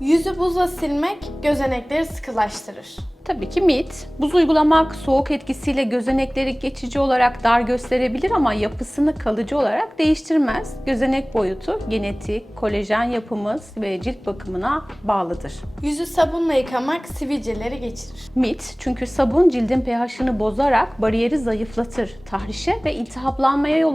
Yüzü buzla silmek gözenekleri sıkılaştırır. Tabii ki mit. Buz uygulamak soğuk etkisiyle gözenekleri geçici olarak dar gösterebilir ama yapısını kalıcı olarak değiştirmez. Gözenek boyutu genetik, kolajen yapımız ve cilt bakımına bağlıdır. Yüzü sabunla yıkamak sivilceleri geçirir. Mit çünkü sabun cildin pH'ını bozarak bariyeri zayıflatır, tahrişe ve iltihaplanmaya yol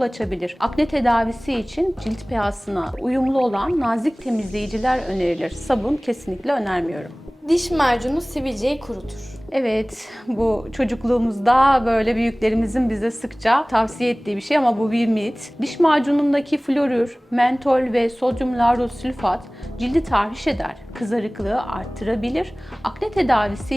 açabilir. Akne tedavisi için cilt pH'sına uyumlu olan nazik temizleyiciler önerilir. Sabun kesinlikle önermiyorum. Diş macunu sivilceyi kurutur. Evet, bu çocukluğumuzda böyle büyüklerimizin bize sıkça tavsiye ettiği bir şey ama bu bir mit. Diş macunundaki florür, mentol ve sodyum lauryl sülfat cildi tahriş eder, kızarıklığı arttırabilir. Akne tedavisi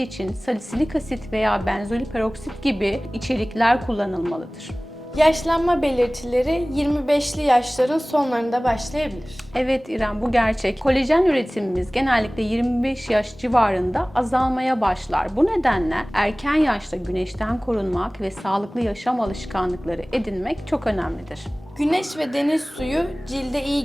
için salisilik asit veya benzoli peroksit gibi içerikler kullanılmalıdır. Yaşlanma belirtileri 25'li yaşların sonlarında başlayabilir. Evet İrem bu gerçek. Kolajen üretimimiz genellikle 25 yaş civarında azalmaya başlar. Bu nedenle erken yaşta güneşten korunmak ve sağlıklı yaşam alışkanlıkları edinmek çok önemlidir. Güneş ve deniz suyu cilde iyi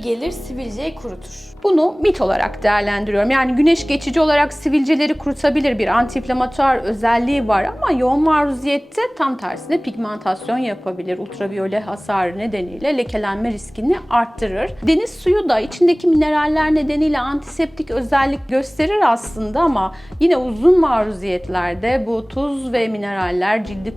gelir, sivilceyi kurutur. Bunu mit olarak değerlendiriyorum. Yani güneş geçici olarak sivilceleri kurutabilir bir antiinflamatuar özelliği var ama yoğun maruziyette tam tersine pigmentasyon yapabilir. Ultraviyole hasarı nedeniyle lekelenme riskini arttırır. Deniz suyu da içindeki mineraller nedeniyle antiseptik özellik gösterir aslında ama yine uzun maruziyetlerde bu tuz ve mineraller cildi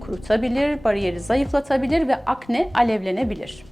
kurutabilir, bariyeri zayıflatabilir ve akne alevlenebilir.